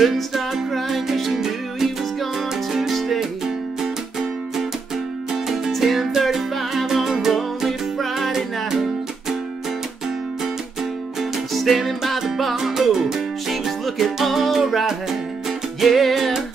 couldn't stop crying cause she knew he was gone to stay. 10:35 on a lonely Friday night. Standing by the bar, oh, she was looking alright. Yeah.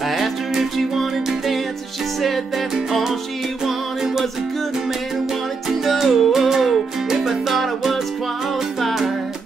I asked her if she wanted to dance, and she said that all she wanted was a good man who wanted to know if I thought I was qualified.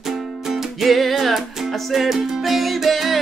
Yeah, I said, baby,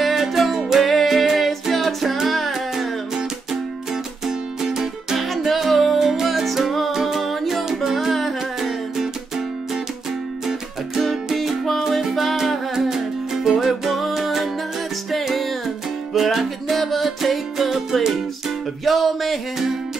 of your man.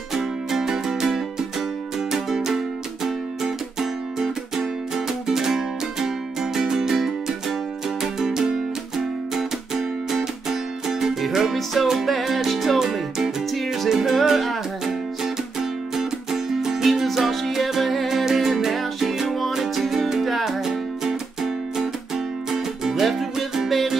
It hurt me so bad, she told me, with tears in her eyes.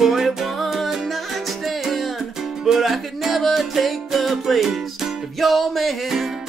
for a one night stand, but I could never take the place of your man.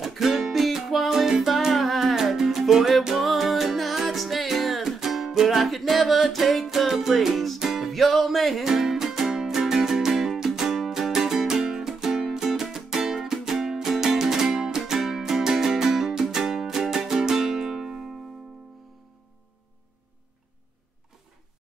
I could be qualified for a one night stand, but I could never take the place of your man.